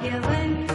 别问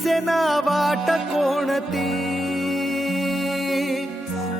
दिसेना वाट कोणती?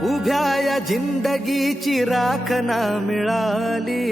उभ्या या जिंदगीची राखना मिळाली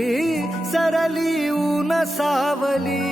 सरली ऊन सावली.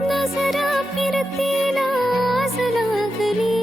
नजरा फिरती लाज लागली.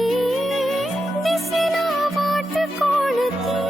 दिसेना वाट कोणती?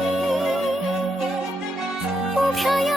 उभ्या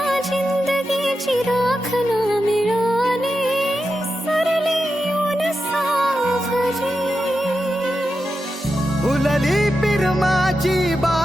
फुलली पिरमाची बाग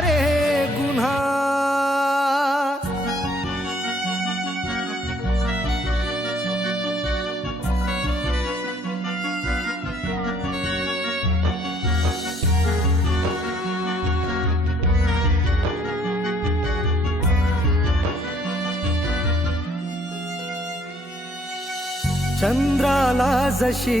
चंद्राला जशी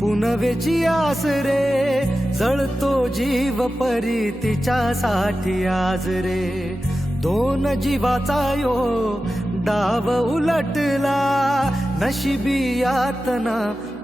पुनवेची आस रे जळतो जीव परी तिच्यासाठी आज रे. दोन जीवाचा यो डाव उलटला नशिबी यातना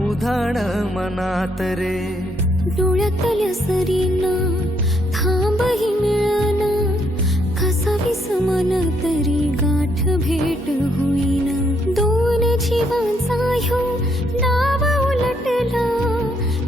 उधाण मनात रे. डोळ्यातल्या सरीना थांबही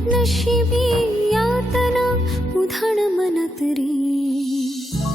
नशिबी यातना उधाण मनत रे.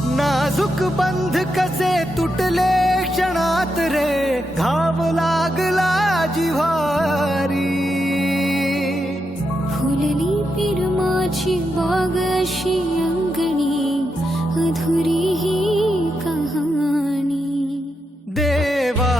नाजूक बंध कसे तुटले क्षणात रे? घाव लागला जिव्हारी. फुलली पिरमाची बाग अशी अंगणी अधुरी ही कहाणी. देवा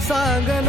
सांगना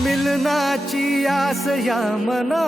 मिलनाची आस या मना.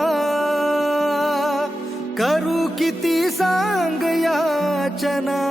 करू किती सांग याचना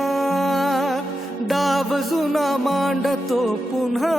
डाव जुना मांडतो पुन्हा.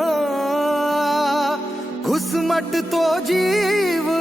घुसमटतो जीव